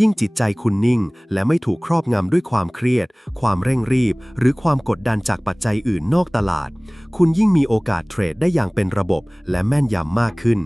ยิ่งจิตใจคุณนิ่ง และไม่ถูกครอบงำด้วยความเครียด ความเร่งรีบ หรือความกดดันจากปัจจัยอื่นนอกตลาด คุณยิ่งมีโอกาสเทรดได้อย่างเป็นระบบและแม่นยำมากขึ้น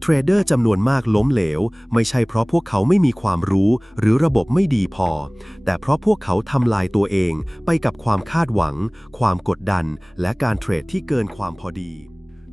เทรดเดอร์จำนวนมากล้มเหลว ไม่ใช่เพราะพวกเขาไม่มีความรู้หรือระบบไม่ดีพอ แต่เพราะพวกเขาทำลายตัวเองไปกับความคาดหวัง ความกดดัน และการเทรดที่เกินความพอดี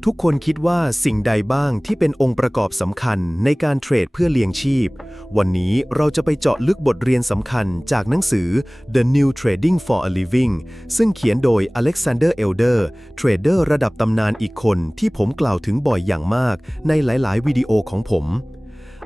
ทุกคนคิดว่าสิ่งใดบ้างที่เป็นองค์ประกอบสำคัญในการเทรดเพื่อเลี้ยงชีพ วันนี้เราจะไปเจาะลึกบทเรียนสำคัญจากหนังสือ The New Trading for a Living ซึ่งเขียนโดย Alexander Elder เทรดเดอร์ระดับตำนานอีกคนที่ผมกล่าวถึงบ่อยอย่างมากในหลาย ๆ วิดีโอของผม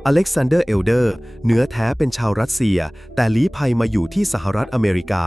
อเล็กซานเดอร์เอลเดอร์เนื้อแท้เป็นชาวรัสเซีย แต่ลี้ภัยมาอยู่ที่สหรัฐอเมริกา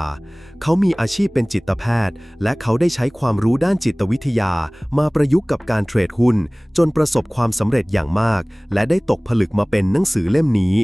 เขามีอาชีพเป็นจิตแพทย์ และเขาได้ใช้ความรู้ด้านจิตวิทยา มาประยุกต์กับการเทรดหุ้น จนประสบความสำเร็จอย่างมาก และได้ตกผลึกมาเป็นหนังสือเล่มนี้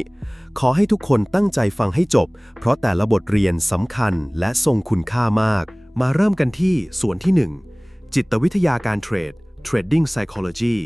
ขอให้ทุกคนตั้งใจฟังให้จบ เพราะแต่ละบทเรียนสำคัญและทรงคุณค่ามาก มาเริ่มกันที่ส่วนที่ 1 จิตวิทยาการเทรด Trading Psychology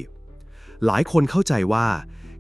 หลายคนเข้าใจว่า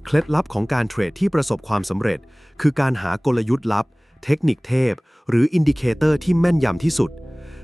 เคล็ดลับของการเทรดที่ประสบความสำเร็จ คือการหากลยุทธ์ลับ เทคนิคเทพ หรืออินดิเคเตอร์ที่แม่นยำที่สุด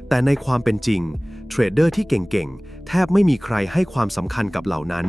แต่ในความเป็นจริง เทรดเดอร์ที่เก่งๆ แทบไม่มีใครให้ความสำคัญกับเหล่านั้น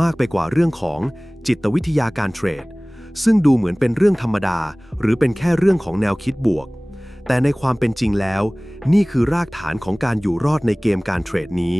มากไปกว่าเรื่องของจิตวิทยาการเทรด ซึ่งดูเหมือนเป็นเรื่องธรรมดา หรือเป็นแค่เรื่องของแนวคิดบวก แต่ในความเป็นจริงแล้ว นี่คือรากฐานของการอยู่รอดในเกมการเทรดนี้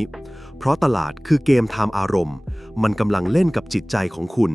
เพราะตลาดคือเกมทามอารมณ์ มันกำลังเล่นกับจิตใจของคุณ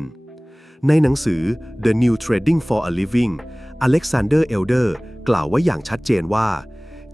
ในหนังสือ The New Trading for a Living Alexander Elder กล่าวไว้อย่างชัดเจนว่า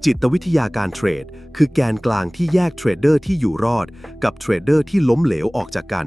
จิตวิทยาการเทรด คือแกนกลางที่แยกเทรดเดอร์ที่อยู่รอด กับเทรดเดอร์ที่ล้มเหลวออกจากกัน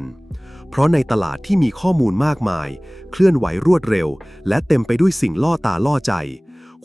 เพราะในตลาดที่มีข้อมูลมากมาย เคลื่อนไหวรวดเร็ว และเต็มไปด้วยสิ่งล่อตาล่อใจ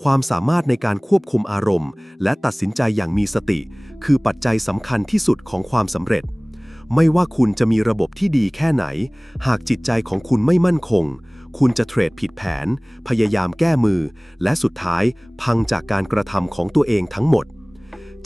ความสามารถในการควบคุมอารมณ์ และตัดสินใจอย่างมีสติ คือปัจจัยสำคัญที่สุดของความสำเร็จ ไม่ว่าคุณจะมีระบบที่ดีแค่ไหน หากจิตใจของคุณไม่มั่นคง คุณจะเทรดผิดแผน พยายามแก้มือ และสุดท้ายพังจากการกระทำของตัวเองทั้งหมด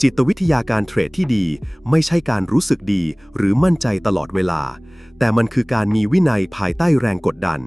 จิตวิทยาการเทรดที่ดี ไม่ใช่การรู้สึกดีหรือมั่นใจตลอดเวลา แต่มันคือการมีวินัยภายใต้แรงกดดัน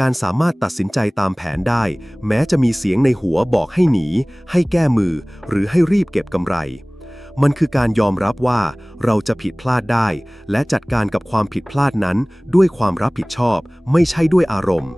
การสามารถตัดสินใจตามแผนได้ แม้จะมีเสียงในหัวบอกให้หนี ให้แก้มือ หรือให้รีบเก็บกำไร มันคือการยอมรับว่าเราจะผิดพลาดได้ และจัดการกับความผิดพลาดนั้น ด้วยความรับผิดชอบ ไม่ใช่ด้วยอารมณ์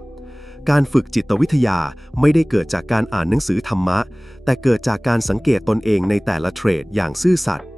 การฝึกจิตวิทยาไม่ได้เกิดจากการอ่านหนังสือธรรมะ แต่เกิดจากการสังเกตตนเองในแต่ละเทรดอย่างซื่อสัตย์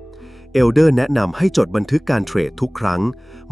เอลเดอร์แนะนำให้จดบันทึกการเทรดทุกครั้ง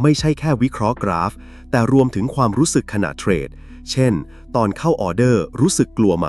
ไม่ใช่แค่วิเคราะห์กราฟ แต่รวมถึงความรู้สึกขณะเทรด เช่น ตอนเข้าออเดอร์รู้สึกกลัวไหม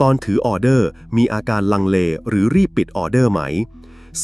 ตอนถือออเดอร์มีอาการลังเลหรือรีบปิดออเดอร์ไหม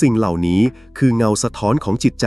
สิ่งเหล่านี้คือเงาสะท้อนของจิตใจ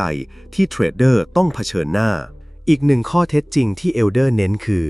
ที่เทรดเดอร์ต้องเผชิญหน้า อีกหนึ่งข้อเท็จจริงที่เอลเดอร์เน้นคือ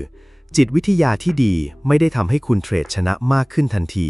จิตวิทยาที่ดีไม่ได้ทำให้คุณเทรดชนะมากขึ้นทันที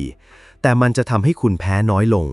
แต่มันจะทำให้คุณแพ้น้อยลง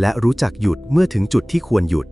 และรู้จักหยุดเมื่อถึงจุดที่ควรหยุด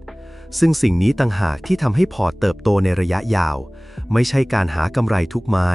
ซึ่งสิ่งนี้ต่างหากที่ทำให้พอร์ตเติบโตในระยะยาว ไม่ใช่การหากำไรทุกไม้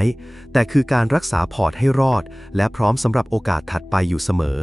แต่คือการรักษาพอร์ตให้รอด และพร้อมสำหรับโอกาสถัดไปอยู่เสมอ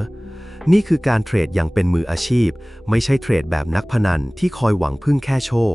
นี่คือการเทรดอย่างเป็นมืออาชีพ ไม่ใช่เทรดแบบนักพนันที่คอยหวังพึ่งแค่โชค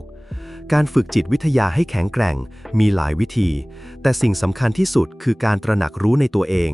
การฝึกจิตวิทยาให้แข็งแกร่ง มีหลายวิธี แต่สิ่งสำคัญที่สุดคือการตระหนักรู้ในตัวเอง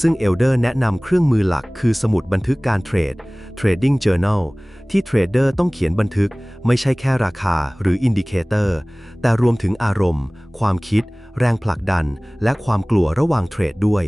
ซึ่งเอลเดอร์แนะนำเครื่องมือหลักคือสมุดบันทึกการเทรด Trading Journal ที่เทรดเดอร์ต้องเขียนบันทึก ไม่ใช่แค่ราคาหรืออินดิเคเตอร์ แต่รวมถึงอารมณ์ ความคิด แรงผลักดัน และความกลัวระหว่างเทรดด้วย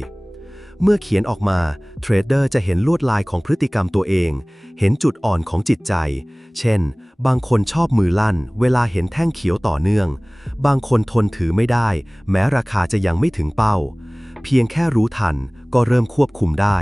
เมื่อเขียนออกมา เทรดเดอร์จะเห็นลวดลายของพฤติกรรมตัวเอง เห็นจุดอ่อนของจิตใจ เช่น บางคนชอบมือลั่น เวลาเห็นแท่งเขียวต่อเนื่อง บางคนทนถือไม่ได้ แม้ราคาจะยังไม่ถึงเป้า เพียงแค่รู้ทันก็เริ่มควบคุมได้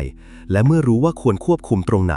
และเมื่อรู้ว่าควรควบคุมตรงไหน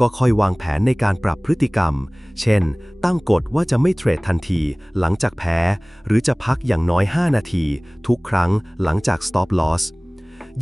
ก็ค่อยวางแผนในการปรับพฤติกรรม เช่น ตั้งกฎว่าจะไม่เทรดทันที หลังจากแพ้ หรือจะพักอย่างน้อย 5 นาที ทุกครั้งหลังจาก stop loss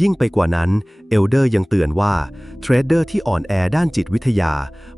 ยิ่งไปกว่านั้น เอลเดอร์ยังเตือนว่าเทรดเดอร์ที่อ่อนแอด้านจิตวิทยา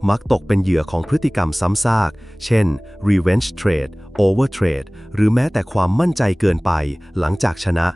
มักตกเป็นเหยื่อของพฤติกรรมซ้ำซาก เช่น revenge trade over trade หรือแม้แต่ความมั่นใจเกินไปหลังจากชนะ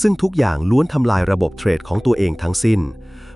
ซึ่งทุกอย่างล้วนทำลายระบบเทรดของตัวเองทั้งสิ้น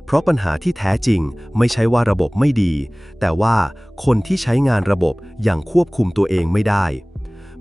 เพราะปัญหาที่แท้จริงไม่ใช่ว่าระบบไม่ดี แต่ว่าคนที่ใช้งานระบบอย่างควบคุมตัวเองไม่ได้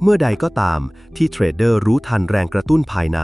เมื่อใดก็ตามที่เทรดเดอร์รู้ทันแรงกระตุ้นภายใน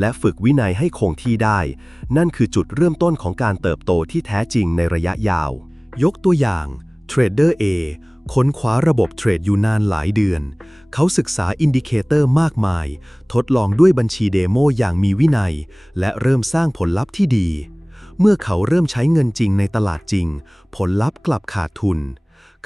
และฝึกวินัยให้คงที่ได้ นั่นคือจุดเริ่มต้นของการเติบโตที่แท้จริงในระยะยาว ยกตัวอย่างเทรดเดอร์ A ค้นคว้าระบบเทรดอยู่นานหลายเดือน เขาศึกษาอินดิเคเตอร์มากมาย ทดลองด้วยบัญชีเดโมอย่างมีวินัย และเริ่มสร้างผลลัพธ์ที่ดี เมื่อเขาเริ่มใช้เงินจริงในตลาดจริง ผลลัพธ์กลับขาดทุน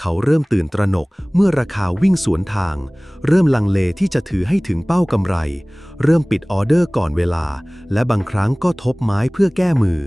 เขาเริ่มตื่นตระหนกเมื่อราคาวิ่งสวนทาง เริ่มลังเลที่จะถือให้ถึงเป้ากำไร เริ่มปิดออเดอร์ก่อนเวลา และบางครั้งก็ทบไม้เพื่อแก้มือ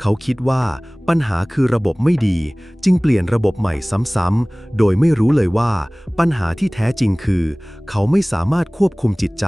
เขาคิดว่าปัญหาคือระบบไม่ดี จึงเปลี่ยนระบบใหม่ซ้ำๆ โดยไม่รู้เลยว่า ปัญหาที่แท้จริงคือ เขาไม่สามารถควบคุมจิตใจ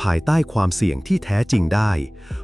ภายใต้ความเสี่ยงที่แท้จริงได้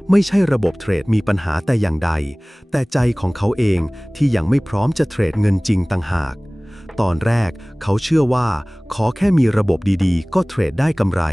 ไม่ใช่ระบบเทรดมีปัญหาแต่อย่างใด แต่ใจของเขาเองที่ยังไม่พร้อมจะเทรดเงินจริงต่างหาก ตอนแรก เขาเชื่อว่า ขอแค่มีระบบดีๆ ก็เทรดได้กำไร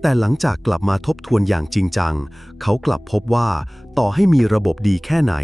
แต่หลังจากกลับมาทบทวนอย่างจริงจัง เขากลับพบว่า ต่อให้มีระบบดีแค่ไหน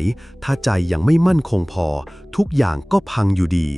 ถ้าใจยังไม่มั่นคงพอ ทุกอย่างก็พังอยู่ดี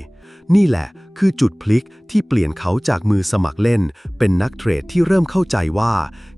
นี่แหละคือจุดพลิกที่เปลี่ยนเขาจากมือสมัครเล่น เป็นนักเทรดที่เริ่มเข้าใจว่า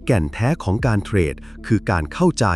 แก่นแท้ของการเทรด คือการเข้าใจ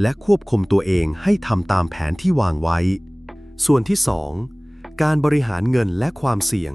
และควบคุมตัวเองให้ทำตามแผนที่วางไว้ ส่วนที่ 2 การบริหารเงินและความเสี่ยง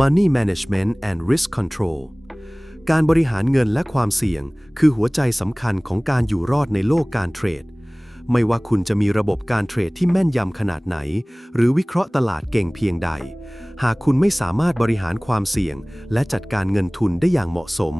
Money Management and Risk Control การบริหารเงินและความเสี่ยง คือหัวใจสำคัญของการอยู่รอดในโลกการเทรด ไม่ว่าคุณจะมีระบบการเทรดที่แม่นยำขนาดไหน หรือวิเคราะห์ตลาดเก่งเพียงใด หากคุณไม่สามารถบริหารความเสี่ยง และจัดการเงินทุนได้อย่างเหมาะสม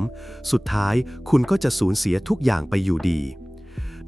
สุดท้ายคุณก็จะสูญเสียทุกอย่างไปอยู่ดี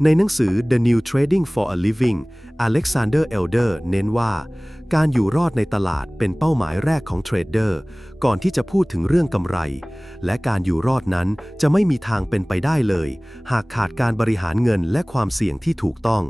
ในหนังสือ The New Trading for a Living Alexander Elder เน้นว่า การอยู่รอดในตลาดเป็นเป้าหมายแรกของเทรดเดอร์ ก่อนที่จะพูดถึงเรื่องกำไร และการอยู่รอดนั้นจะไม่มีทางเป็นไปได้เลย หากขาดการบริหารเงินและความเสี่ยงที่ถูกต้อง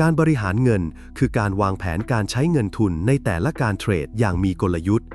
การบริหารเงินคือการวางแผนการใช้เงินทุนในแต่ละการเทรดอย่างมีกลยุทธ์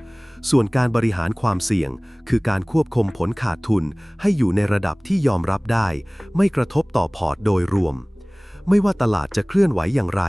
ส่วนการบริหารความเสี่ยง คือการควบคุมผลขาดทุนให้อยู่ในระดับที่ยอมรับได้ ไม่กระทบต่อพอร์ตโดยรวม ไม่ว่าตลาดจะเคลื่อนไหวอย่างไร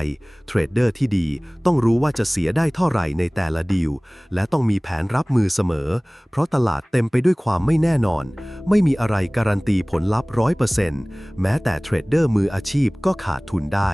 เทรดเดอร์ที่ดีต้องรู้ว่าจะเสียได้เท่าไหร่ในแต่ละดีล และต้องมีแผนรับมือเสมอ เพราะตลาดเต็มไปด้วยความไม่แน่นอน ไม่มีอะไรการันตีผลลัพธ์ร้อยเปอร์เซ็นต์แม้แต่เทรดเดอร์มืออาชีพก็ขาดทุนได้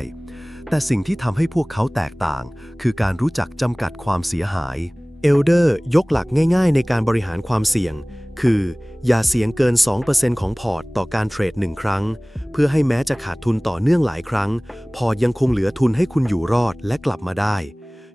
แต่สิ่งที่ทำให้พวกเขาแตกต่าง คือการรู้จักจำกัดความเสียหายเอลเดอร์ยกหลักง่าย ๆ ในการบริหารความเสี่ยง คือ อย่าเสี่ยงเกิน 2%ของพอร์ตต่อการเทรดหนึ่งครั้ง เพื่อให้แม้จะขาดทุนต่อเนื่องหลายครั้ง พอร์ตยังคงเหลือทุนให้คุณอยู่รอดและกลับมาได้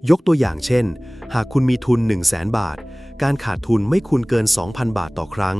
ยกตัวอย่างเช่น หากคุณมีทุน 1 0 0 0 0แบาท การขาดทุนไม่คุณเกิน 2,000 บาทต่อครั้ง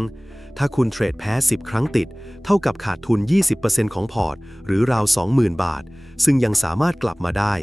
ถ้าคุณเทรดแพ้ 10 ครั้งติด เท่ากับขาดทุน 20%ของพอร์ต หรือราว 20,000 บาท ซึ่งยังสามารถกลับมาได้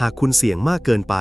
หากคุณเสี่ยงมากเกินไป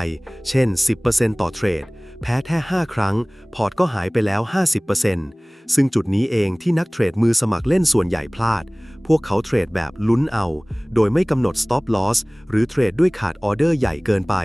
เช่น 10%ต่อเทรด แพ้แค่5ครั้ง พอร์ตก็หายไปแล้ว 50%ซึ่งจุดนี้เองที่นักเทรดมือสมัครเล่นส่วนใหญ่พลาด พวกเขาเทรดแบบลุ้นเอา โดยไม่กำหนด stop loss หรือเทรดด้วยขาดออเดอร์ใหญ่เกินไป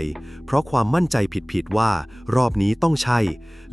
เพราะความมั่นใจผิดๆว่ารอบนี้ต้องใช่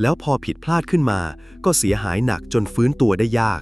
แล้วพอผิดพลาดขึ้นมา ก็เสียหายหนักจนฟื้นตัวได้ยาก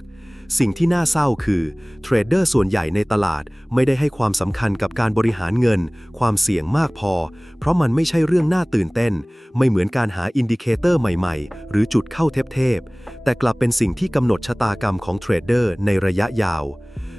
สิ่งที่น่าเศร้าคือเทรดเดอร์ส่วนใหญ่ในตลาดไม่ได้ให้ความสำคัญกับการบริหารเงิน ความเสี่ยงมากพอ เพราะมันไม่ใช่เรื่องน่าตื่นเต้น ไม่เหมือนการหาอินดิเคเตอร์ใหม่ๆ หรือจุดเข้าเทพๆแต่กลับเป็นสิ่งที่กำหนดชะตากรรมของเทรดเดอร์ในระยะยาว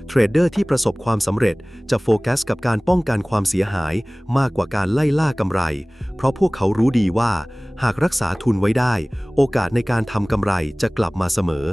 เทรดเดอร์ที่ประสบความสำเร็จจะโฟกัสกับการป้องกันความเสียหายมากกว่าการไล่ล่ากำไร เพราะพวกเขารู้ดีว่า หากรักษาทุนไว้ได้ โอกาสในการทำกำไรจะกลับมาเสมอ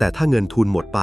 แต่ถ้าเงินทุนหมดไป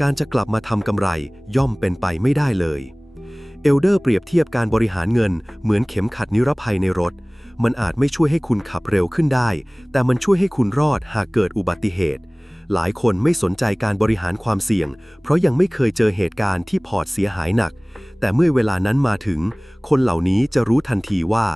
การจะกลับมาทำกำไรย่อมเป็นไปไม่ได้เลย เอลเดอร์เปรียบเทียบการบริหารเงินเหมือนเข็มขัดนิรภัยในรถ มันอาจไม่ช่วยให้คุณขับเร็วขึ้นได้ แต่มันช่วยให้คุณรอดหากเกิดอุบัติเหตุ หลายคนไม่สนใจการบริหารความเสี่ยง เพราะยังไม่เคยเจอเหตุการณ์ที่พอร์ตเสียหายหนัก แต่เมื่อเวลานั้นมาถึง คนเหล่านี้จะรู้ทันทีว่า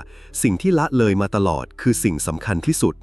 สิ่งที่ละเลยมาตลอดคือสิ่งสำคัญที่สุด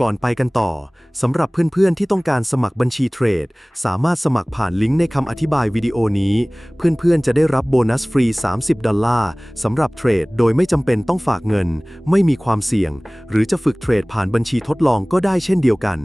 ก่อนไปกันต่อสำหรับเพื่อนๆที่ต้องการสมัครบัญชีเทรด สามารถสมัครผ่านลิงก์ในคำอธิบายวิดีโอนี้ เพื่อนๆจะได้รับโบนัสฟรี 30 ดอลลาร์สำหรับเทรดโดยไม่จำเป็นต้องฝากเงิน ไม่มีความเสี่ยง หรือจะฝึกเทรดผ่านบัญชีทดลองก็ได้เช่นเดียวกัน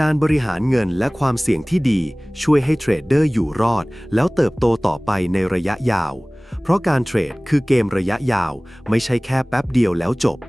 การบริหารเงินและความเสี่ยงที่ดี ช่วยให้เทรดเดอร์อยู่รอด แล้วเติบโตต่อไปในระยะยาว เพราะการเทรดคือเกมระยะยาว ไม่ใช่แค่แป๊บเดียวแล้วจบ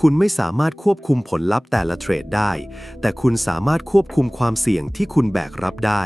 คุณไม่สามารถควบคุมผลลัพธ์แต่ละเทรดได้ แต่คุณสามารถควบคุมความเสี่ยงที่คุณแบกรับได้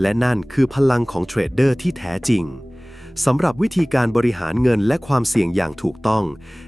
และนั่นคือพลังของเทรดเดอร์ที่แท้จริงสำหรับวิธีการบริหารเงินและความเสี่ยงอย่างถูกต้อง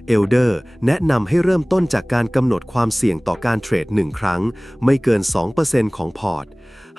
เอลเดอร์แนะนำให้เริ่มต้นจากการกำหนดความเสี่ยงต่อการเทรดหนึ่งครั้ง ไม่เกิน 2%ของพอร์ต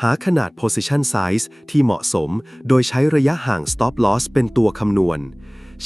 หาขนาด position size ที่เหมาะสม โดยใช้ระยะห่าง stop loss เป็นตัวคำนวณ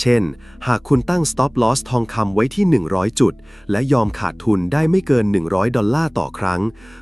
เช่น หากคุณตั้ง stop loss ทองคำไว้ที่ 100 จุด และยอมขาดทุนได้ไม่เกิน 100 ดอลลาร์ต่อครั้ง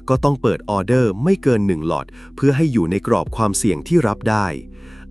ก็ต้องเปิดออเดอร์ไม่เกิน 1 หลอด เพื่อให้อยู่ในกรอบความเสี่ยงที่รับได้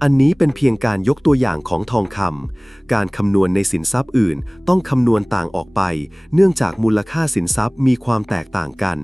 อันนี้เป็นเพียงการยกตัวอย่างของทองคำการคำนวณในสินทรัพย์อื่น ต้องคำนวณต่างออกไป เนื่องจากมูลค่าสินทรัพย์มีความแตกต่างกัน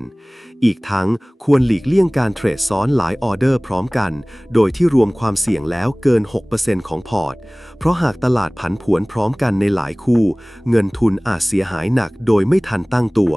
อีกทั้งควรหลีกเลี่ยงการเทรดซ้อนหลายออเดอร์พร้อมกัน โดยที่รวมความเสี่ยงแล้วเกิน 6%ของพอร์ต เพราะหากตลาดผันผวนพร้อมกันในหลายคู่ เงินทุนอาจเสียหายหนักโดยไม่ทันตั้งตัว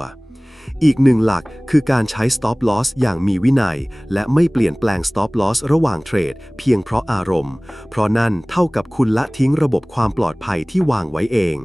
อีกหนึ่งหลักคือการใช้ stop loss อย่างมีวินัย และไม่เปลี่ยนแปลง stop loss ระหว่างเทรด เพียงเพราะอารมณ์ เพราะนั่นเท่ากับคุณละทิ้งระบบความปลอดภัยที่วางไว้เอง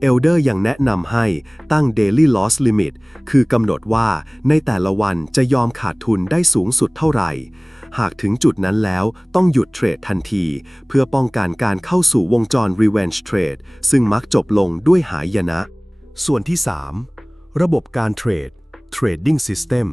เอลเดอร์ยังแนะนำให้ตั้ง daily loss limit คือกำหนดว่าในแต่ละวันจะยอมขาดทุนได้สูงสุดเท่าไหร่ หากถึงจุดนั้นแล้วต้องหยุดเทรดทันที เพื่อป้องกันการเข้าสู่วงจร revenge trade ซึ่งมักจบลงด้วยหายนะ ส่วนที่ 3 ระบบการเทรด trading system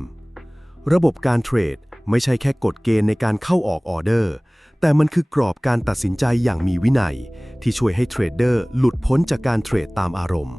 ระบบการเทรดไม่ใช่แค่กฎเกณฑ์ในการเข้าออกออเดอร์ แต่มันคือกรอบการตัดสินใจอย่างมีวินัย ที่ช่วยให้เทรดเดอร์หลุดพ้นจากการเทรดตามอารมณ์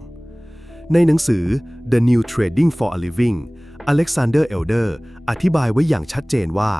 ในหนังสือ The New Trading for a Living Alexander Elder อธิบายไว้อย่างชัดเจนว่า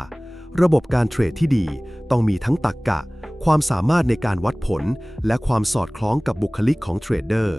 ระบบการเทรดที่ดีต้องมีทั้งตรรกกะ ความสามารถในการวัดผล และความสอดคล้องกับบุคลิกของเทรดเดอร์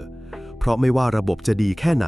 เพราะไม่ว่าระบบจะดีแค่ไหน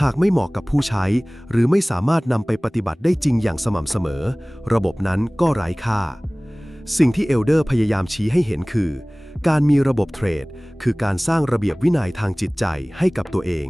หากไม่เหมาะกับผู้ใช้ หรือไม่สามารถนำไปปฏิบัติได้จริงอย่างสม่ำเสมอ ระบบนั้นก็ไร้ค่า สิ่งที่เอลเดอร์พยายามชี้ให้เห็นคือ การมีระบบเทรด คือการสร้างระเบียบวินัยทางจิตใจให้กับตัวเอง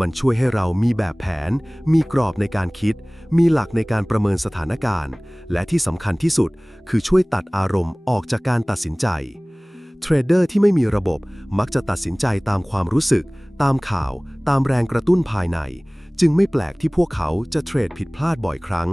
มันช่วยให้เรามีแบบแผน มีกรอบในการคิด มีหลักในการประเมินสถานการณ์ และที่สำคัญที่สุด คือช่วยตัดอารมณ์ออกจากการตัดสินใจ เทรดเดอร์ที่ไม่มีระบบมักจะตัดสินใจตามความรู้สึก ตามข่าว ตามแรงกระตุ้นภายใน จึงไม่แปลกที่พวกเขาจะเทรดผิดพลาดบ่อยครั้ง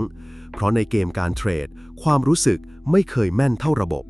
เพราะในเกมการเทรด ความรู้สึกไม่เคยแม่นเท่าระบบ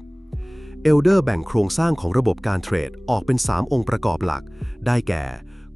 เอลเดอร์แบ่งโครงสร้างของระบบการเทรดออกเป็น 3 องค์ประกอบหลัก ได้แก่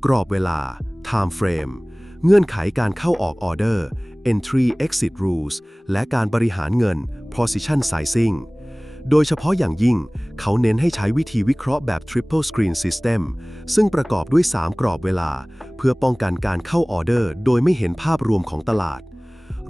กรอบเวลา time frame เงื่อนไขการเข้าออกออเดอร์ entry exit rules และการบริหารเงิน position sizing โดยเฉพาะอย่างยิ่ง เขาเน้นให้ใช้วิธีวิเคราะห์แบบ triple screen system ซึ่งประกอบด้วย 3 กรอบเวลา เพื่อป้องกันการเข้าออเดอร์ โดยไม่เห็นภาพรวมของตลาด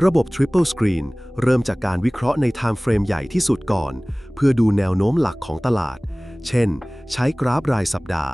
ระบบ Triple Screen เริ่มจากการวิเคราะห์ใน Time Frame ใหญ่ที่สุดก่อน เพื่อดูแนวโน้มหลักของตลาด เช่น ใช้กราฟรายสัปดาห์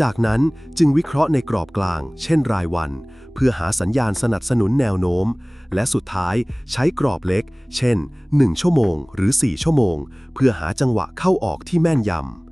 จากนั้นจึงวิเคราะห์ในกรอบกลาง เช่นรายวัน เพื่อหาสัญญาณสนับสนุนแนวโน้ม และสุดท้ายใช้กรอบเล็ก เช่น 1 ชั่วโมง หรือ 4 ชั่วโมง เพื่อหาจังหวะเข้าออกที่แม่นยำ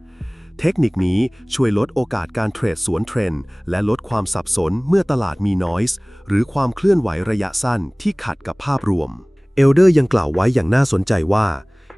เทคนิคนี้ช่วยลดโอกาสการเทรดสวนเทรนด์และลดความสับสนเมื่อตลาดมีนอยส์หรือความเคลื่อนไหวระยะสั้นที่ขัดกับภาพรวม เอลเดอร์ยังกล่าวไว้อย่างน่าสนใจว่า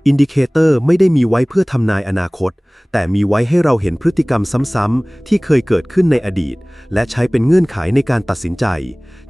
อินดิเคเตอร์ไม่ได้มีไว้เพื่อทำนายอนาคต แต่มีไว้ให้เราเห็นพฤติกรรมซ้ำๆที่เคยเกิดขึ้นในอดีต และใช้เป็นเงื่อนไขในการตัดสินใจ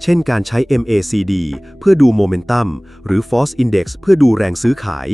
เช่นการใช้ MACD เพื่อดูโมเมนตัมหรือ Force Index เพื่อดูแรงซื้อขาย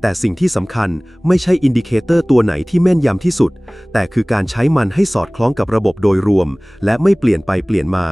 แต่สิ่งที่สำคัญไม่ใช่อินดิเคเตอร์ตัวไหนที่แม่นยำที่สุด แต่คือการใช้มันให้สอดคล้องกับระบบโดยรวม และไม่เปลี่ยนไปเปลี่ยนมา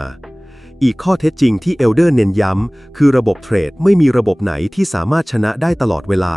อีกข้อเท็จจริงที่เอลเดอร์เน้นย้ำ คือระบบเทรดไม่มีระบบไหนที่สามารถชนะได้ตลอดเวลา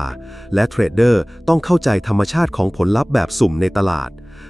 และเทรดเดอร์ต้องเข้าใจธรรมชาติของผลลัพธ์แบบสุ่มในตลาด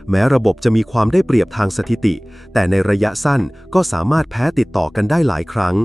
แม้ระบบจะมีความได้เปรียบทางสถิติ แต่ในระยะสั้นก็สามารถแพ้ติดต่อกันได้หลายครั้ง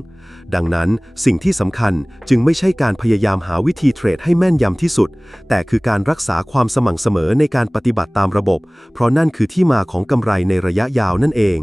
ดังนั้นสิ่งที่สำคัญจึงไม่ใช่การพยายามหาวิธีเทรดให้แม่นยำที่สุด แต่คือการรักษาความสม่ำเสมอในการปฏิบัติตามระบบ เพราะนั่นคือที่มาของกำไรในระยะยาวนั่นเอง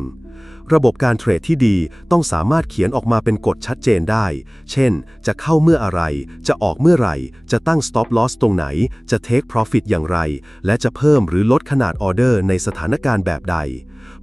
ระบบการเทรดที่ดีต้องสามารถเขียนออกมาเป็นกฎชัดเจนได้ เช่น จะเข้าเมื่ออะไร จะออกเมื่อไหร่ จะตั้ง stop loss ตรงไหน จะ take profit อย่างไร และจะเพิ่มหรือลดขนาดออเดอร์ในสถานการณ์แบบใด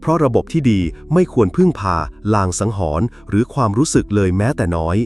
เพราะระบบที่ดีไม่ควรพึ่งพา ลางสังหรณ์หรือความรู้สึกเลยแม้แต่น้อย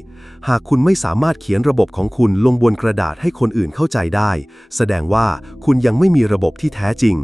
หากคุณไม่สามารถเขียนระบบของคุณลงบนกระดาษให้คนอื่นเข้าใจได้ แสดงว่าคุณยังไม่มีระบบที่แท้จริง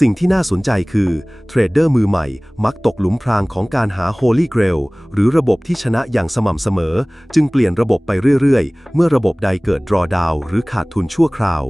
สิ่งที่น่าสนใจคือเทรดเดอร์มือใหม่ มักตกหลุมพรางของการหา Holy Grail หรือระบบที่ชนะอย่างสม่ำเสมอ จึงเปลี่ยนระบบไปเรื่อยๆ เมื่อระบบใดเกิด drawdown หรือขาดทุนชั่วคราว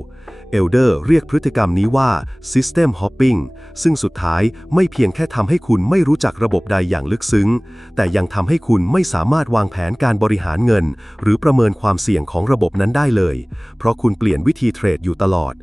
เอลเดอร์เรียกพฤติกรรมนี้ว่า System Hopping ซึ่งสุดท้ายไม่เพียงแค่ทำให้คุณไม่รู้จักระบบใดอย่างลึกซึ้ง แต่ยังทำให้คุณไม่สามารถวางแผนการบริหารเงิน หรือประเมินความเสี่ยงของระบบนั้นได้เลย เพราะคุณเปลี่ยนวิธีเทรดอยู่ตลอด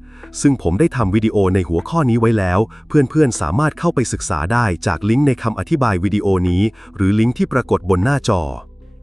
ซึ่งผมได้ทำวิดีโอในหัวข้อนี้ไว้แล้ว เพื่อนๆสามารถเข้าไปศึกษาได้จากลิงก์ในคำอธิบายวิดีโอนี้ หรือลิงก์ที่ปรากฏบนหน้าจอ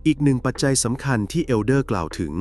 อีกหนึ่งปัจจัยสำคัญที่เอลเดอร์กล่าวถึง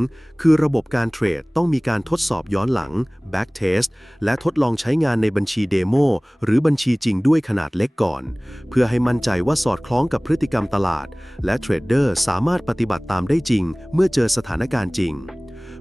คือระบบการเทรดต้องมีการทดสอบย้อนหลัง back test และทดลองใช้งานในบัญชีเดโมหรือบัญชีจริงด้วยขนาดเล็กก่อน เพื่อให้มั่นใจว่าสอดคล้องกับพฤติกรรมตลาด และเทรดเดอร์สามารถปฏิบัติตามได้จริง เมื่อเจอสถานการณ์จริง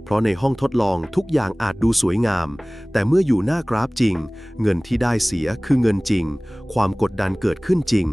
เพราะในห้องทดลองทุกอย่างอาจดูสวยงาม แต่เมื่ออยู่หน้ากราฟจริง เงินที่ได้เสียคือเงินจริง ความกดดันเกิดขึ้นจริง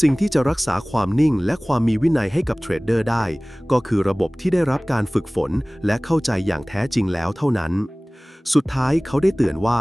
สิ่งที่จะรักษาความนิ่งและความมีวินัยให้กับเทรดเดอร์ได้ ก็คือระบบที่ได้รับการฝึกฝน และเข้าใจอย่างแท้จริงแล้วเท่านั้น สุดท้ายเขาได้เตือนว่า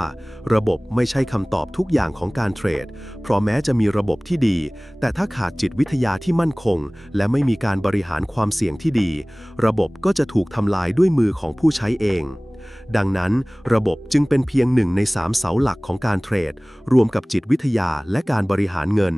ระบบไม่ใช่คำตอบทุกอย่างของการเทรด เพราะแม้จะมีระบบที่ดี แต่ถ้าขาดจิตวิทยาที่มั่นคง และไม่มีการบริหารความเสี่ยงที่ดี ระบบก็จะถูกทำลายด้วยมือของผู้ใช้เอง ดังนั้น ระบบจึงเป็นเพียงหนึ่งในสามเสาหลักของการเทรด รวมกับจิตวิทยาและการบริหารเงิน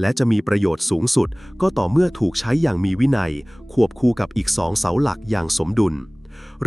และจะมีประโยชน์สูงสุด ก็ต่อเมื่อถูกใช้อย่างมีวินัย ควบคู่กับอีกสองเสาหลักอย่างสมดุล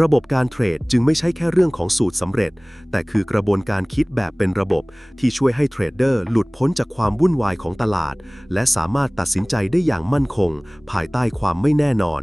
ระบบการเทรดจึงไม่ใช่แค่เรื่องของสูตรสำเร็จ แต่คือกระบวนการคิดแบบเป็นระบบ ที่ช่วยให้เทรดเดอร์หลุดพ้นจากความวุ่นวายของตลาด และสามารถตัดสินใจได้อย่างมั่นคง ภายใต้ความไม่แน่นอน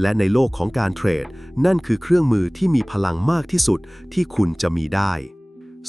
และในโลกของการเทรด นั่นคือเครื่องมือที่มีพลังมากที่สุดที่คุณจะมีได้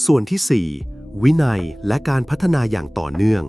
ส่วนที่ 4 วินัยและการพัฒนาอย่างต่อเนื่อง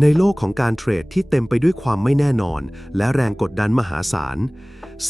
ในโลกของการเทรดที่เต็มไปด้วยความไม่แน่นอน และแรงกดดันมหาศาล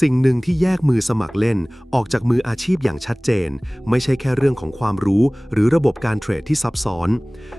สิ่งหนึ่งที่แยกมือสมัครเล่น ออกจากมืออาชีพอย่างชัดเจน ไม่ใช่แค่เรื่องของความรู้ หรือระบบการเทรดที่ซับซ้อน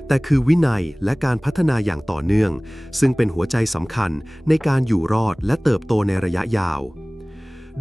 แต่คือวินัยและการพัฒนาอย่างต่อเนื่อง ซึ่งเป็นหัวใจสำคัญในการอยู่รอดและเติบโตในระยะยาว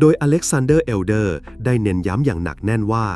โดยอเล็กซานเดอร์เอลเดอร์ได้เน้นย้ำอย่างหนักแน่นว่า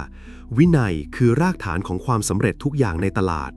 วินัยคือรากฐานของความสำเร็จทุกอย่างในตลาด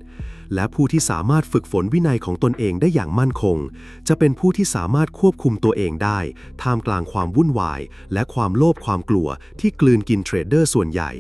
และผู้ที่สามารถฝึกฝนวินัยของตนเองได้อย่างมั่นคง จะเป็นผู้ที่สามารถควบคุมตัวเองได้ ท่ามกลางความวุ่นวาย และความโลภความกลัวที่กลืนกินเทรดเดอร์ส่วนใหญ่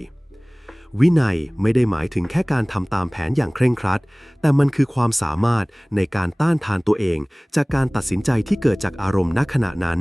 วินัยไม่ได้หมายถึงแค่การทำตามแผนอย่างเคร่งครัด แต่มันคือความสามารถในการต้านทานตัวเอง จากการตัดสินใจที่เกิดจากอารมณ์ณขณะนั้น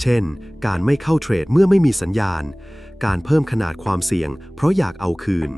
เช่น การไม่เข้าเทรดเมื่อไม่มีสัญญาณ การเพิ่มขนาดความเสี่ยง เพราะอยากเอาคืน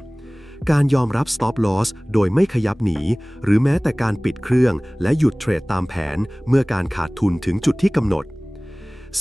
การยอมรับ stop loss โดยไม่ขยับหนี หรือแม้แต่การปิดเครื่อง และหยุดเทรดตามแผน เมื่อการขาดทุนถึงจุดที่กำหนด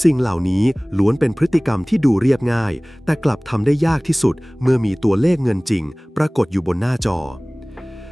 สิ่งเหล่านี้ล้วนเป็นพฤติกรรมที่ดูเรียบง่าย แต่กลับทำได้ยากที่สุด เมื่อมีตัวเลขเงินจริง ปรากฏอยู่บนหน้าจอ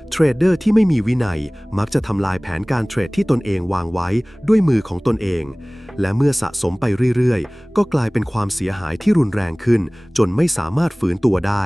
เทรดเดอร์ที่ไม่มีวินัยมักจะทำลายแผนการเทรดที่ตนเองวางไว้ด้วยมือของตนเอง และเมื่อสะสมไปเรื่อยๆ ก็กลายเป็นความเสียหายที่รุนแรงขึ้น จนไม่สามารถฝืนตัวได้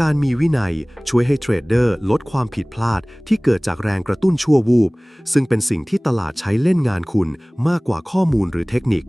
การมีวินัยช่วยให้เทรดเดอร์ลดความผิดพลาดที่เกิดจากแรงกระตุ้นชั่ววูบ ซึ่งเป็นสิ่งที่ตลาดใช้เล่นงานคุณมากกว่าข้อมูลหรือเทคนิค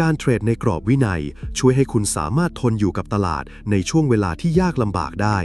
การเทรดในกรอบวินัย ช่วยให้คุณสามารถทนอยู่กับตลาดในช่วงเวลาที่ยากลำบากได้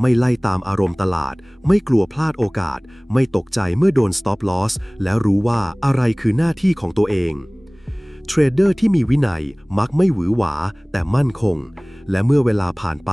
ไม่ไล่ตามอารมณ์ตลาด ไม่กลัวพลาดโอกาส ไม่ตกใจเมื่อโดน stop loss และรู้ว่าอะไรคือหน้าที่ของตัวเอง เทรดเดอร์ที่มีวินัยมักไม่หวือหวาแต่มั่นคง และเมื่อเวลาผ่านไป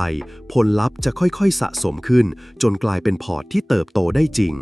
ผลลัพธ์จะค่อยๆสะสมขึ้น จนกลายเป็นพอร์ตที่เติบโตได้จริง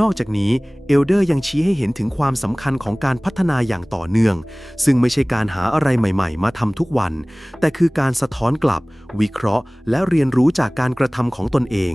นอกจากนี้ เอลเดอร์ยังชี้ให้เห็นถึงความสำคัญของการพัฒนาอย่างต่อเนื่อง ซึ่งไม่ใช่การหาอะไรใหม่ ๆ มาทำทุกวัน แต่คือการสะท้อนกลับ วิเคราะห์ และเรียนรู้จากการกระทำของตนเอง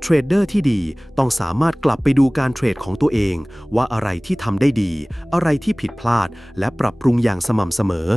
เทรดเดอร์ที่ดีต้องสามารถกลับไปดูการเทรดของตัวเอง ว่าอะไรที่ทำได้ดี อะไรที่ผิดพลาด และปรับปรุงอย่างสม่ำเสมอ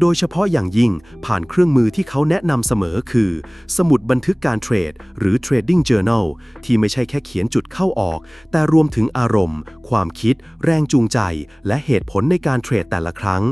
โดยเฉพาะอย่างยิ่งผ่านเครื่องมือที่เขาแนะนำเสมอคือ สมุดบันทึกการเทรด หรือ Trading Journal ที่ไม่ใช่แค่เขียนจุดเข้าออก แต่รวมถึงอารมณ์ความคิด แรงจูงใจ และเหตุผลในการเทรดแต่ละครั้ง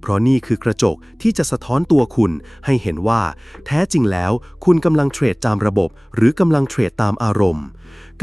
เพราะนี่คือกระจกที่จะสะท้อนตัวคุณ ให้เห็นว่า แท้จริงแล้ว คุณกำลังเทรดตามระบบ หรือกำลังเทรดตามอารมณ์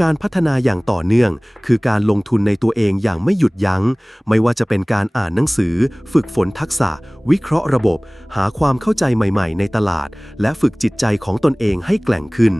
การพัฒนาอย่างต่อเนื่อง คือการลงทุนในตัวเองอย่างไม่หยุดยัง้ง ไม่ว่าจะเป็นการอ่านหนังสือ ฝึกฝนทักษะ วิเคราะห์ระบบ หาความเข้าใจใหม่ ๆ ในตลาด และฝึกจิตใจของตนเองให้แกล่งขึ้น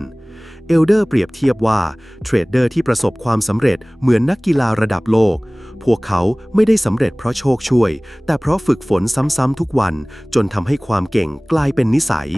เอลเดอร์เปรียบเทียบว่าเทรดเดอร์ที่ประสบความสำเร็จเหมือนนักกีฬาระดับโลก พวกเขาไม่ได้สำเร็จเพราะโชคช่วย แต่เพราะฝึกฝนซ้ำๆทุกวัน จนทำให้ความเก่งกลายเป็นนิสัย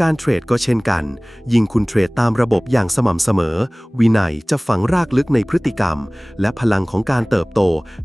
การเทรดก็เช่นกัน ยิ่งคุณเทรดตามระบบอย่างสม่ำเสมอ วินัยจะฝังรากลึกในพฤติกรรม และพลังของการเติบโต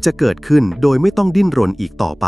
จะเกิดขึ้นโดยไม่ต้องดิ้นรนอีกต่อไป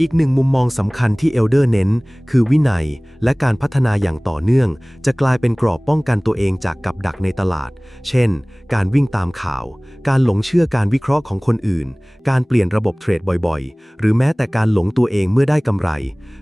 อีกหนึ่งมุมมองสำคัญที่เอลเดอร์เน้น คือวินัย และการพัฒนาอย่างต่อเนื่อง จะกลายเป็นกรอบป้องกันตัวเองจากกับดักในตลาด เช่น การวิ่งตามข่าว การหลงเชื่อการวิเคราะห์ของคนอื่น การเปลี่ยนระบบเทรดบ่อยๆ หรือแม้แต่การหลงตัวเองเมื่อได้กำไร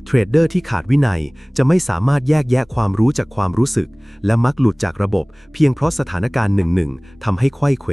เทรดเดอร์ที่ขาดวินัยจะไม่สามารถแยกแยะความรู้จากความรู้สึก และมักหลุดจากระบบ เพียงเพราะสถานการณ์หนึ่งๆทำให้ไขว้เขว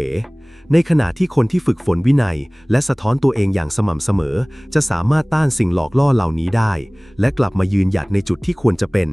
ในขณะที่คนที่ฝึกฝนวินัย และสะท้อนตัวเองอย่างสม่ำเสมอ จะสามารถต้านสิ่งหลอกล่อเหล่านี้ได้ และกลับมายืนหยัดในจุดที่ควรจะเป็น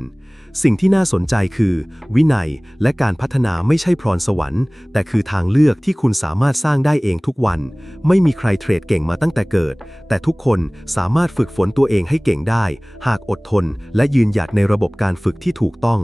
สิ่งที่น่าสนใจคือ วินัยและการพัฒนาไม่ใช่พรสวรรค์ แต่คือทางเลือกที่คุณสามารถสร้างได้เองทุกวัน ไม่มีใครเทรดเก่งมาตั้งแต่เกิด แต่ทุกคนสามารถฝึกฝนตัวเองให้เก่งได้ หากอดทน และยืนหยัดในระบบการฝึกที่ถูกต้อง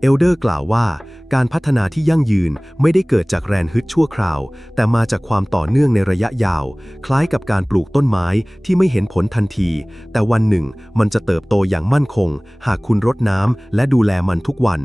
เอลเดอร์กล่าวว่าการพัฒนาที่ยั่งยืนไม่ได้เกิดจากแรงฮึดชั่วคราว แต่มาจากความต่อเนื่องในระยะยาว คล้ายกับการปลูกต้นไม้ที่ไม่เห็นผลทันที แต่วันหนึ่งมันจะเติบโตอย่างมั่นคง หากคุณรดน้ำและดูแลมันทุกวัน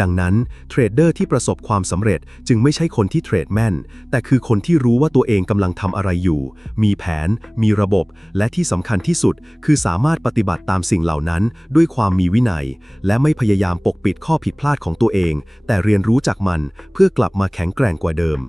ดังนั้นเทรดเดอร์ที่ประสบความสำเร็จจึงไม่ใช่คนที่เทรดแม่น แต่คือคนที่รู้ว่าตัวเองกำลังทำอะไรอยู่ มีแผน มีระบบ และที่สำคัญที่สุด คือสามารถปฏิบัติตามสิ่งเหล่านั้น ด้วยความมีวินัย และไม่พยายามปกปิดข้อผิดิดพลาดของตัวเอง แต่เรียนรู้จากมันเพื่อกลับมาแข็งแกร่งกว่าเดิม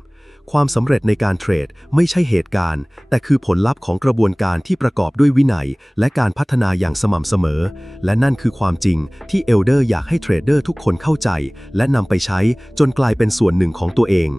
ความสำเร็จในการเทรดไม่ใช่เหตุการณ์ แต่คือผลลัพธ์ของกระบวนการที่ประกอบด้วยวินัย และการพัฒนาอย่างสม่ำเสมอ และนั่นคือความจริงที่เอลเดอร์อยากให้เทรดเดอร์ทุกคนเข้าใจ และนำไปใช้จนกลายเป็นส่วนหนึ่งของตัวเอง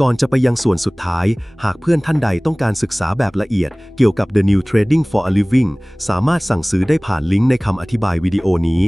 ก่อนจะไปยังส่วนสุดท้าย หากเพื่อนท่านใดต้องการศึกษาแบบละเอียด เกี่ยวกับ The New Trading for a Living สามารถสั่งซื้อได้ผ่านลิงก์ในคำอธิบายวิดีโอนี้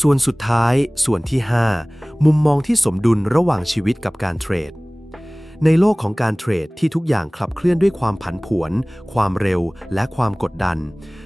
ส่วนสุดท้ายส่วนที่ 5 มุมมองที่สมดุลระหว่างชีวิตกับการเทรด ในโลกของการเทรดที่ทุกอย่างขับเคลื่อนด้วยความผันผวน ความเร็ว และความกดดัน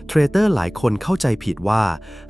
เทรดเดอร์หลายคนเข้าใจผิดว่า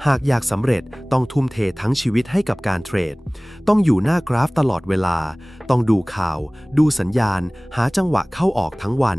หากอยากสำเร็จต้องทุ่มเททั้งชีวิตให้กับการเทรด ต้องอยู่หน้ากราฟตลอดเวลา ต้องดูข่าว ดูสัญญาณ หาจังหวะเข้าออกทั้งวัน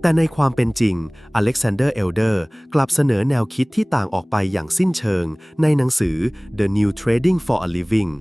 แต่ในความเป็นจริง อเล็กซานเดอร์เอลเดอร์กลับเสนอแนวคิดที่ต่างออกไปอย่างสิ้นเชิง ในหนังสือ The New Trading for a Living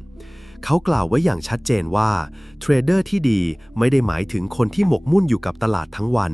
เขากล่าวไว้อย่างชัดเจนว่าเทรดเดอร์ที่ดีไม่ได้หมายถึงคนที่หมกมุ่นอยู่กับตลาดทั้งวัน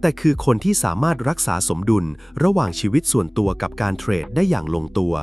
แต่คือคนที่สามารถรักษาสมดุลระหว่างชีวิตส่วนตัวกับการเทรดได้อย่างลงตัว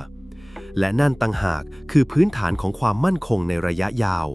และนั่นต่างหากคือพื้นฐานของความมั่นคงในระยะยาว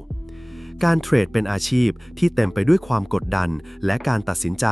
การเทรดเป็นอาชีพที่เต็มไปด้วยความกดดัน และการตัดสินใจ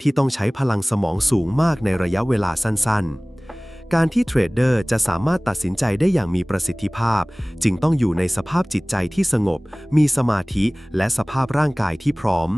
ที่ต้องใช้พลังสมองสูงมากในระยะเวลาสั้นๆ การที่เทรดเดอร์จะสามารถตัดสินใจได้อย่างมีประสิทธิภาพ จึงต้องอยู่ในสภาพจิตใจที่สงบ มีสมาธิ และสภาพร่างกายที่พร้อม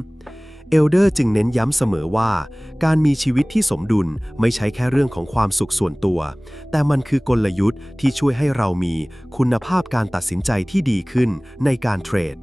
เอลเดอร์จึงเน้นย้ำเสมอว่า การมีชีวิตที่สมดุลไม่ใช่แค่เรื่องของความสุขส่วนตัว แต่มันคือกลยุทธ์ที่ช่วยให้เรามีคุณภาพการตัดสินใจที่ดีขึ้นในการเทรด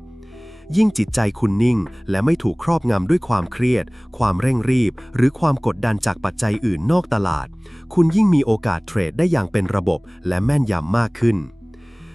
ยิ่งจิตใจคุณนิ่ง และไม่ถูกครอบงำด้วยความเครียด ความเร่งรีบ หรือความกดดันจากปัจจัยอื่นนอกตลาด คุณยิ่งมีโอกาสเทรดได้อย่างเป็นระบบและแม่นยำมากขึ้น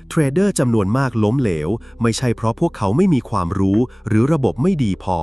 เทรดเดอร์จำนวนมากล้มเหลว ไม่ใช่เพราะพวกเขาไม่มีความรู้ หรือระบบไม่ดีพอ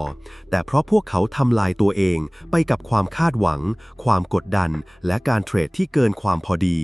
แต่เพราะพวกเขาทำลายตัวเอง ไปกับความคาดหวัง ความกดดัน และการเทรดที่เกินความพอดี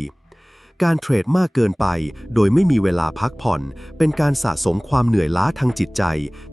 การเทรดมากเกินไป โดยไม่มีเวลาพักผ่อน เป็นการสะสมความเหนื่อยล้าทางจิตใจ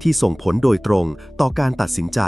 ที่ส่งผลโดยตรงต่อการตัดสินใจ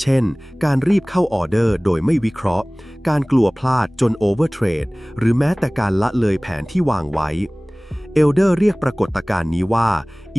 เช่น การรีบเข้าออเดอร์โดยไม่วิเคราะห์ การกลัวพลาดจนโอเวอร์เทรด หรือแม้แต่การละเลยแผนที่วางไว้เอลเดอร์เรียกปรากฏการณ์นี้ว่า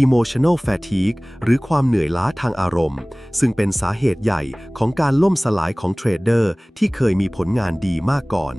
emotional fatigue หรือความเหนื่อยล้าทางอารมณ์ ซึ่งเป็นสาเหตุใหญ่ของการล่มสลายของเทรดเดอร์ที่เคยมีผลงานดีมากก่อน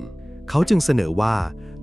เขาจึงเสนอว่า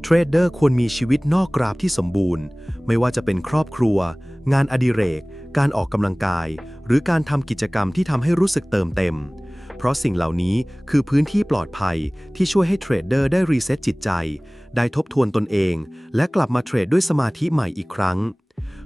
เทรดเดอร์ควรมีชีวิตนอกกราฟที่สมบูรณ์ ไม่ว่าจะเป็นครอบครัว งานอดิเรก การออกกำลังกาย หรือการทำกิจกรรมที่ทำให้รู้สึกเติมเต็ม เพราะสิ่งเหล่านี้คือพื้นที่ปลอดภัยที่ช่วยให้เทรดเดอร์ได้รีเซ็ตจิตใจ ได้ทบทวนตนเอง และกลับมาเทรดด้วยสมาธิใหม่อีกครั้ง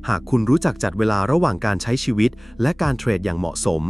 หากคุณรู้จักจัดเวลาระหว่างการใช้ชีวิต และการเทรดอย่างเหมาะสม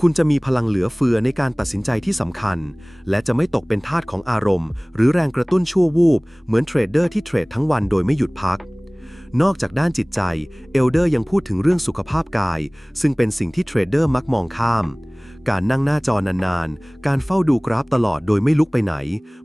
คุณจะมีพลังเหลือเฟือในการตัดสินใจที่สำคัญ และจะไม่ตกเป็นทาสของอารมณ์ หรือแรงกระตุ้นชั่ววูบ เหมือนเทรดเดอร์ที่เทรดทั้งวันโดยไม่หยุดพักนอกจากด้านจิตใจ เอลเดอร์ยังพูดถึงเรื่องสุขภาพกาย ซึ่งเป็นสิ่งที่เทรดเดอร์มักมองข้าม การนั่งหน้าจอนานๆ การเฝ้าดูกราฟตลอดโดยไม่ลุกไปไหน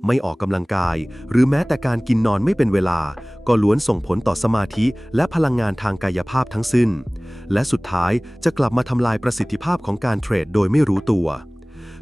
ไม่ออกกำลังกาย หรือแม้แต่การกินนอนไม่เป็นเวลา ก็ล้วนส่งผลต่อสมาธิและพลังงานทางกายภาพทั้งสิ้น และสุดท้ายจะกลับมาทำลายประสิทธิภาพของการเทรดโดยไม่รู้ตัว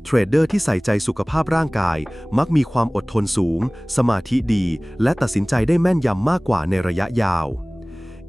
เทรดเดอร์ที่ใส่ใจสุขภาพร่างกาย มักมีความอดทนสูง สมาธิดี และตัดสินใจได้แม่นยำมากกว่าในระยะยาว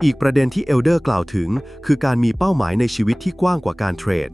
อีกประเด็นที่เอลเดอร์กล่าวถึง คือการมีเป้าหมายในชีวิตที่กว้างกว่าการเทรด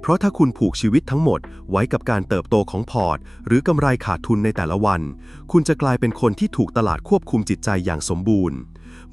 เพราะถ้าคุณผูกชีวิตทั้งหมดไว้กับการเติบโตของพอร์ต หรือกำไรขาดทุนในแต่ละวัน คุณจะกลายเป็นคนที่ถูกตลาดควบคุมจิตใจอย่างสมบูรณ์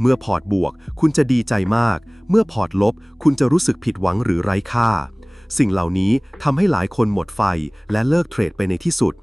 เมื่อพอร์ตบวก คุณจะดีใจมาก เมื่อพอร์ตลบ คุณจะรู้สึกผิดหวังหรือไร้ค่า สิ่งเหล่านี้ทำให้หลายคนหมดไฟและเลิกเทรดไปในที่สุด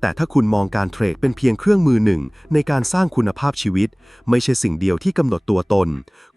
แต่ถ้าคุณมองการเทรดเป็นเพียงเครื่องมือหนึ่ง ในการสร้างคุณภาพชีวิต ไม่ใช่สิ่งเดียวที่กำหนดตัวตน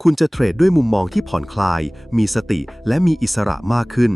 คุณจะเทรดด้วยมุมมองที่ผ่อนคลาย มีสติและมีอิสระมากขึ้น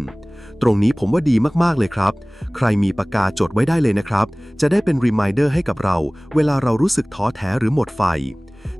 ตรงนี้ผมว่าดีมากๆเลยครับ ใครมีปากกาจดไว้ได้เลยนะครับ จะได้เป็นรีมายเดอร์ให้กับเรา เวลาเรารู้สึกท้อแท้หรือหมดไฟ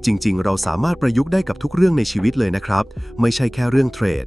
จริงๆ เราสามารถประยุกต์ได้กับทุกเรื่องในชีวิตเลยนะครับ ไม่ใช่แค่เรื่องเทรด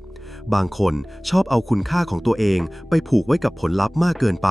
บางคนชอบเอาคุณค่าของตัวเองไปผูกไว้กับผลลัพธ์มากเกินไป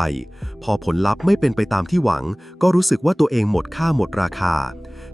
พอผลลัพธ์ไม่เป็นไปตามที่หวัง ก็รู้สึกว่าตัวเองหมดค่าหมดราคา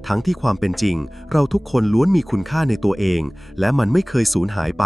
ทั้งที่ความเป็นจริง เราทุกคนล้วนมีคุณค่าในตัวเอง และมันไม่เคยสูญหายไป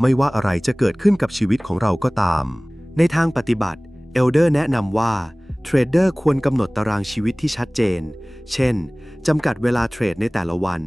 ไม่ว่าอะไรจะเกิดขึ้นกับชีวิตของเราก็ตาม ในทางปฏิบัติเอลเดอร์แนะนำว่าเทรดเดอร์ควรกำหนดตารางชีวิตที่ชัดเจน เช่นจำกัดเวลาเทรดในแต่ละวัน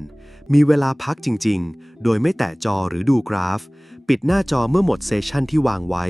มีเวลาพักจริง ๆ โดยไม่แตะจอหรือดูกราฟ ปิดหน้าจอเมื่อหมดเซสชันที่วางไว้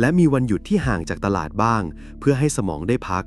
และมีวันหยุดที่ห่างจากตลาดบ้าง เพื่อให้สมองได้พัก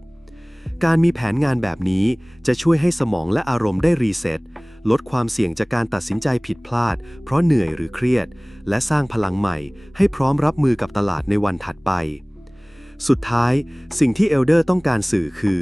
การมีแผนงานแบบนี้จะช่วยให้สมองและอารมณ์ได้รีเซ็ตลดความเสี่ยงจากการตัดสินใจผิดพลาด เพราะเหนื่อยหรือเครียด และสร้างพลังใหม่ ให้พร้อมรับมือกับตลาดในวันถัดไป สุดท้าย สิ่งที่เอลเดอร์ต้องการสื่อคือ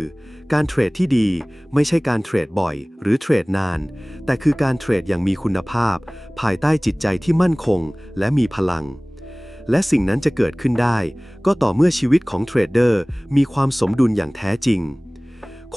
การเทรดที่ดี ไม่ใช่การเทรดบ่อย หรือเทรดนาน แต่คือการเทรดอย่างมีคุณภาพ ภายใต้จิตใจที่มั่นคง และมีพลัง และสิ่งนั้นจะเกิดขึ้นได้ ก็ต่อเมื่อชีวิตของเทรดเดอร์มีความสมดุลอย่างแท้จริง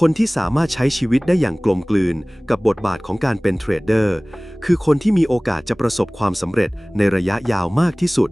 คนที่สามารถใช้ชีวิตได้อย่างกลมกลืน กับบทบาทของการเป็นเทรดเดอร์ คือคนที่มีโอกาสจะประสบความสำเร็จในระยะยาวมากที่สุด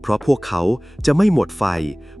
เพราะพวกเขาจะไม่หมดไฟ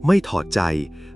ไม่ถอดใจ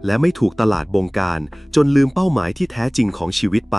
และไม่ถูกตลาดบงการ จนลืมเป้าหมายที่แท้จริงของชีวิตไป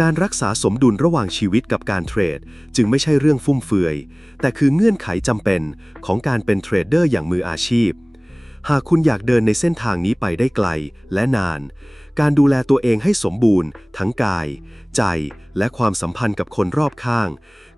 การรักษาสมดุลระหว่างชีวิตกับการเทรด จึงไม่ใช่เรื่องฟุ่มเฟือย แต่คือเงื่อนไขจำเป็นของการเป็นเทรดเดอร์อย่างมืออาชีพ หากคุณอยากเดินในเส้นทางนี้ไปได้ไกลและนาน การดูแลตัวเองให้สมบูรณ์ ทั้งกาย ใจ และความสัมพันธ์กับคนรอบข้าง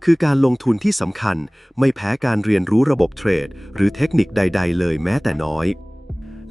คือการลงทุนที่สำคัญไม่แพ้การเรียนรู้ระบบเทรด หรือเทคนิคใด ๆ เลยแม้แต่น้อย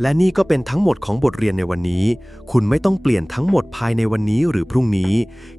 และนี่ก็เป็นทั้งหมดของบทเรียนในวันนี้ คุณไม่ต้องเปลี่ยนทั้งหมดภายในวันนี้หรือพรุ่งนี้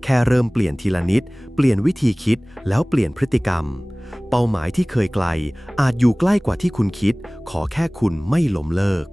แค่เริ่มเปลี่ยนทีละนิด เปลี่ยนวิธีคิดแล้วเปลี่ยนพฤติกรรม เป้าหมายที่เคยไกลอาจอยู่ใกล้กว่าที่คุณคิด ขอแค่คุณไม่หลมเลิก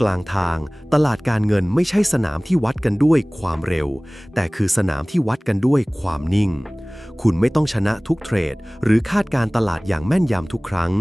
กลางทาง ตลาดการเงินไม่ใช่สนามที่วัดกันด้วยความเร็ว แต่คือสนามที่วัดกันด้วยความนิ่ง คุณไม่ต้องชนะทุกเทรด หรือคาดการตลาดอย่างแม่นยำทุกครั้ง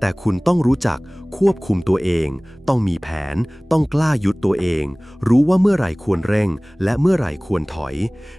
แต่คุณต้องรู้จักควบคุมตัวเอง ต้องมีแผน ต้องกล้ายุดตัวเอง รู้ว่าเมื่อไหร่ควรเร่ง และเมื่อไหร่ควรถอย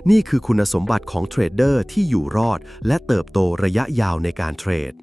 นี่คือคุณสมบัติของเทรดเดอร์ที่อยู่รอด และเติบโตระยะยาวในการเทรด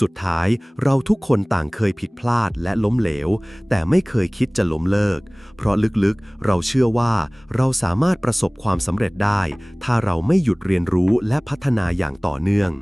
สุดท้ายเราทุกคนต่างเคยผิดพลาดและล้มเหลว แต่ไม่เคยคิดจะล้มเลิก เพราะลึกๆ เราเชื่อว่าเราสามารถประสบความสำเร็จได้ ถ้าเราไม่หยุดเรียนรู้และพัฒนาอย่างต่อเนื่อง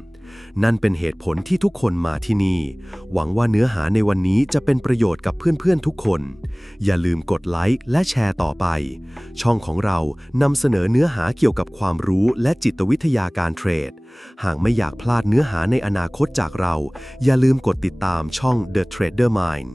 นั่นเป็นเหตุผลที่ทุกคนมาที่นี่ หวังว่าเนื้อหาในวันนี้จะเป็นประโยชน์กับเพื่อนๆทุกคน อย่าลืมกดไลค์และแชร์ต่อไป ช่องของเรานำเสนอเนื้อหาเกี่ยวกับความรู้และจิตวิทยาการเทรด หากไม่อยากพลาดเนื้อหาในอนาคตจากเรา อย่าลืมกดติดตามช่อง The Trader Mind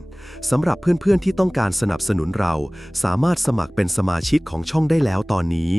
สำหรับเพื่อนๆที่ต้องการสนับสนุนเรา สามารถสมัครเป็นสมาชิกของช่องได้แล้วตอนนี้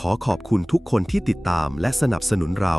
ขอขอบคุณทุกคนที่ติดตามและสนับสนุนเรา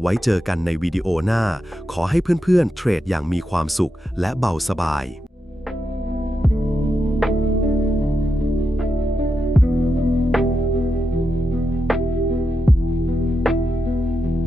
ไว้เจอกันในวิดีโอหน้า ขอให้เพื่อนๆเทรดอย่างมีความสุขและเบาสบาย